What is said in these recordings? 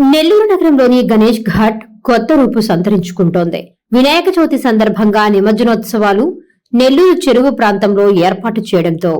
నెల్లూరు నగరంలోని గణేష్ ఘాట్ కొత్త రూపు సంతరించుకుంటోంది. వినాయక చవితి సందర్భంగా నిమజ్జనోత్సవాలు నెల్లూరు చెరువు ప్రాంతంలో ఏర్పాటు చేయడంతో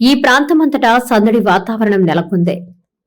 ఈ ప్రాంతమంతటా సందడి వాతావరణం నెలకొంది.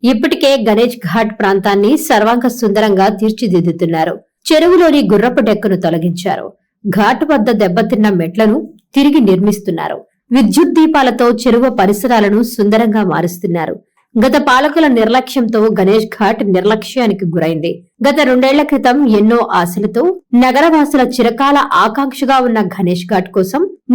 ఇప్పటికే గణేష్ ఘాట్ ప్రాంతాన్ని సర్వాంగ సుందరంగా తీర్చిదిద్దుతున్నారు. చెరువులోని గుర్రపు డెక్కను తొలగించారు. ఘాట్ వద్ద దెబ్బతిన్న మెట్లను తిరిగి నిర్మిస్తున్నారు. విద్యుత్ దీపాలతో చెరువు పరిసరాలను సుందరంగా మారుస్తున్నారు. గత పాలకుల నిర్లక్ష్యంతో గణేష్ ఘాట్ నిర్లక్ష్యానికి గురైంది. గత రెండేళ్ళ క్రితం ఎన్నో ఆశలతో నగరవాసుల చిరకాల ఆకాంక్షగా ఉన్న గణేష్ ఘాట్ కోసం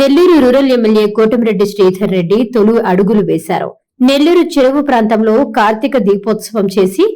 నెల్లూరు రూరల్ ఎమ్మెల్యే కోటమిరెడ్డి శ్రీధర్ రెడ్డి తొలి అడుగులు వేశారు. నెల్లూరు చెరువు ప్రాంతంలో కార్తీక దీపోత్సవం చేసి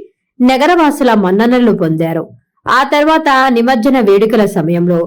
నగరవాసుల మన్ననలు పొందారు. ఆ తర్వాత నిమజ్జన వేడుకల సమయంలో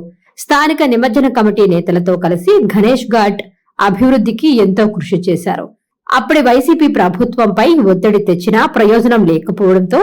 స్థానిక నిమజ్జన కమిటీ నేతలతో కలిసి గణేష్ ఘాట్ అభివృద్ధికి ఎంతో కృషి చేశారు. అప్పటి వైసీపీ ప్రభుత్వంపై ఒత్తిడి తెచ్చినా ప్రయోజనం లేకపోవడంతో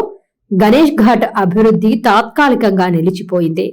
గణేష్ ఘాట్ అభివృద్ధి తాత్కాలికంగా నిలిచిపోయింది.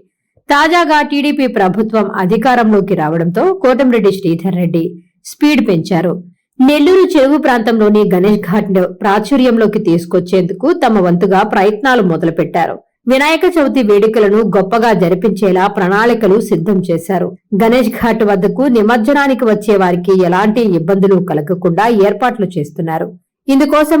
తాజాగా టీడీపీ ప్రభుత్వం అధికారంలోకి రావడంతో కోటంరెడ్డి శ్రీధర్ రెడ్డి స్పీడ్ పెంచారు. నెల్లూరు చెరువు ప్రాంతంలోని గణేష్ ఘాట్ ప్రాచుర్యంలోకి తీసుకొచ్చేందుకు తమ వంతుగా ప్రయత్నాలు మొదలుపెట్టారు. వినాయక చవితి వేడుకలను గొప్పగా జరిపించేలా ప్రణాళికలు సిద్ధం చేశారు. గణేష్ ఘాట్ వద్దకు నిమజ్జనానికి వచ్చే వారికి ఎలాంటి ఇబ్బందులు కలగకుండా ఏర్పాట్లు చేస్తున్నారు. ఇందుకోసం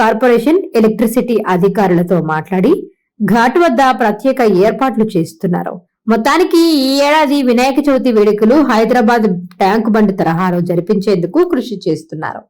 కార్పొరేషన్ ఎలక్ట్రిసిటీ అధికారులతో మాట్లాడి ఘాట్ వద్ద ప్రత్యేక ఏర్పాట్లు చేస్తున్నారు. మొత్తానికి ఈ ఏడాది వినాయక చవితి వేడుకలు హైదరాబాద్ ట్యాంక్ బండ్ తరహాలో జరిపించేందుకు కృషి చేస్తున్నారు.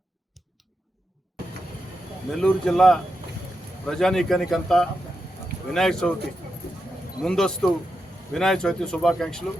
నెల్లూరు జిల్లా ప్రజానీకానికంతా వినాయక చవితి ముందస్తు వినాయక చవితి శుభాకాంక్షలు.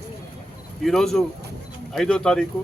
ఈరోజు ఐదో తారీఖు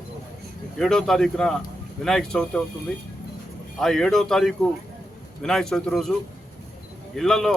ఏడో తారీఖున వినాయక చవితి అవుతుంది. ఆ ఏడో తారీఖు వినాయక చవితి రోజు ఇళ్ళలో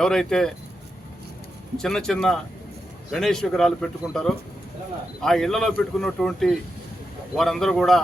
ఎవరైతే చిన్న చిన్న గణేష్ విగ్రహాలు పెట్టుకుంటారో ఆ ఇళ్ళలో పెట్టుకున్నటువంటి వారందరూ కూడా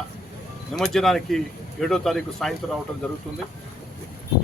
నిమజ్జనానికి ఏడో తారీఖు సాయంత్రం రావటం జరుగుతుంది.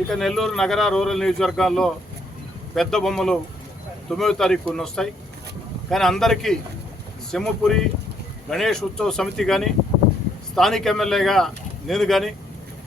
ఇక నెల్లూరు నగర రూరల్ నియోజకవర్గాల్లో పెద్ద బొమ్మలు తొమ్మిదో తారీఖున వస్తాయి కానీ అందరికీ సింహపురి గణేష్ ఉత్సవ సమితి కానీ స్థానిక ఎమ్మెల్యేగా నేను కానీ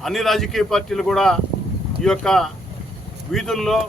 అన్ని రాజకీయ పార్టీలు కూడా ఈ యొక్క వీధుల్లో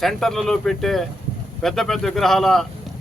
సెంటర్లలో పెట్టే పెద్ద పెద్ద విగ్రహాల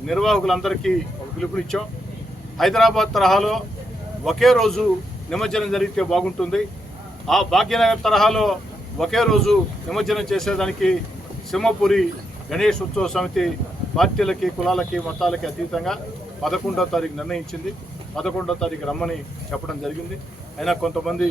నిర్వాహకులందరికీ ఒక పిలుపునిచ్చాం. హైదరాబాద్ తరహాలో ఒకే రోజు నిమజ్జనం జరిగితే బాగుంటుంది. ఆ భాగ్యనగర్ తరహాలో ఒకే రోజు నిమజ్జనం చేసేదానికి సింహపురి గణేష్ ఉత్సవ సమితి పార్టీలకి కులాలకి మతాలకి అతీతంగా పదకొండో తారీఖు నిర్ణయించింది. పదకొండో తారీఖు రమ్మని చెప్పడం జరిగింది. అయినా కొంతమంది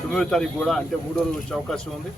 తొమ్మిదో తారీఖు కూడా అంటే మూడో రోజు వచ్చే అవకాశం ఉంది.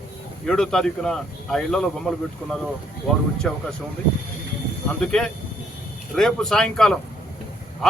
ఏడో తారీఖున ఆ ఇళ్ళలో బొమ్మలు పెట్టుకున్నారో వారు వచ్చే అవకాశం ఉంది. అందుకే రేపు సాయంకాలం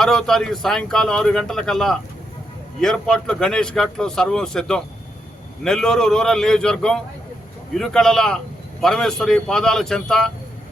ఆరో తారీఖు సాయంకాలం ఆరు గంటలకల్లా ఏర్పాట్లు గణేష్ ఘాట్లో సర్వం సిద్ధం. నెల్లూరు రూరల్ నియోజకవర్గం ఇరుకడల పరమేశ్వరి పాదాల చెంత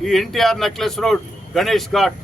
ఈ NTR necklace road Ganesh ghat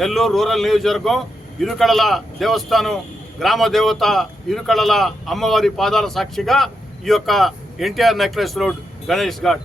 Nellore rural నియోజకవర్గం ఇరుకడల దేవస్థానం గ్రామ దేవత ఇరుకడల అమ్మవారి పాదాల సాక్షిగా ఈ యొక్క NTR necklace road Ganesh ghat.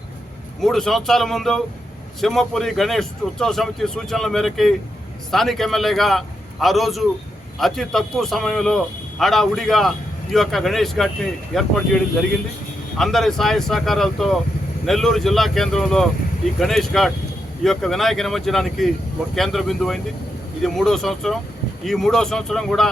మూడు సంవత్సరాల ముందు సింహపురి గణేష్ ఉత్సవ సమితి సూచనల మేరకి స్థానిక ఎమ్మెల్యేగా ఆ రోజు అతి తక్కువ సమయంలో హడావుడిగా ఈ యొక్క గణేష్ ఘాట్ని ఏర్పాటు చేయడం జరిగింది. అందరి సహాయ సహకారాలతో నెల్లూరు జిల్లా కేంద్రంలో ఈ గణేష్ ఘాట్ ఈ యొక్క వినాయక నిమజ్జనానికి ఒక కేంద్ర బిందువు అయింది ఇది మూడో సంవత్సరం. ఈ మూడో సంవత్సరం కూడా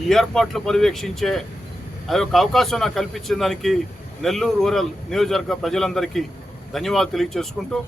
ఈ ఏర్పాట్లు పర్యవేక్షించే ఆ యొక్క అవకాశం నాకు కల్పించిన దానికి నెల్లూరు రూరల్ నియోజకవర్గ ప్రజలందరికీ ధన్యవాదాలు తెలియజేసుకుంటూ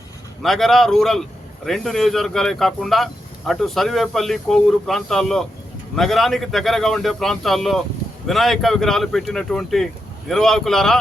నగర రూరల్ రెండు నియోజకవర్గాలే కాకుండా అటు సర్వేపల్లి కోవూరు ప్రాంతాల్లో నగరానికి దగ్గరగా ఉండే ప్రాంతాల్లో వినాయక విగ్రహాలు పెట్టినటువంటి నిర్వాహకులారా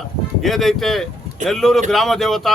ఏదైతే నెల్లూరు గ్రామ దేవత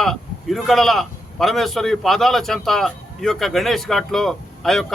ఇరుకడల పరమేశ్వరి పాదాల చెంత ఈ యొక్క గణేష్ ఘాట్లో ఆ యొక్క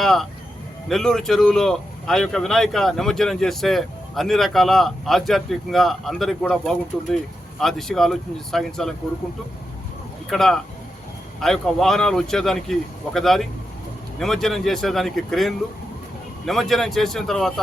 నెల్లూరు చెరువులో ఆ యొక్క వినాయక నిమజ్జనం చేస్తే అన్ని రకాల ఆధ్యాత్మికంగా అందరికి కూడా బాగుంటుంది. ఆ దిశగా ఆలోచించి సాగించాలని కోరుకుంటూ ఇక్కడ ఆ యొక్క వాహనాలు వచ్చేదానికి ఒక దారి నిమజ్జనం చేసేదానికి క్రేన్లు నిమజ్జనం చేసిన తర్వాత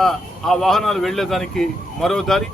ఆ వాహనాలు వెళ్ళేదానికి మరో దారి.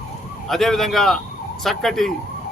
అదేవిధంగా చక్కటి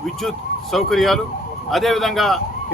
విద్యుత్ సౌకర్యాలు అదేవిధంగా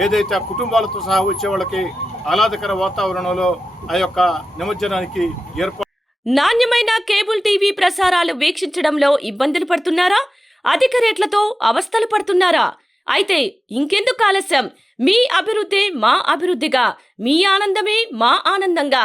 ఏదైతే కుటుంబాలతో సహా వచ్చే వాళ్ళకి ఆహ్లాదకర వాతావరణంలో ఆ యొక్క నిమజ్జనానికి ఏర్పాటు నాణ్యమైన కేబుల్ టీవీ ప్రసారాలు వీక్షించడంలో ఇబ్బందులు పడుతున్నారా? అధిక రేట్లతో అవస్థలు పడుతున్నారా? అయితే ఇంకెందుకు ఆలస్యం? మీ అభివృద్ధి మా అభివృద్ధిగా. మీ ఆనందమే మా ఆనందంగా.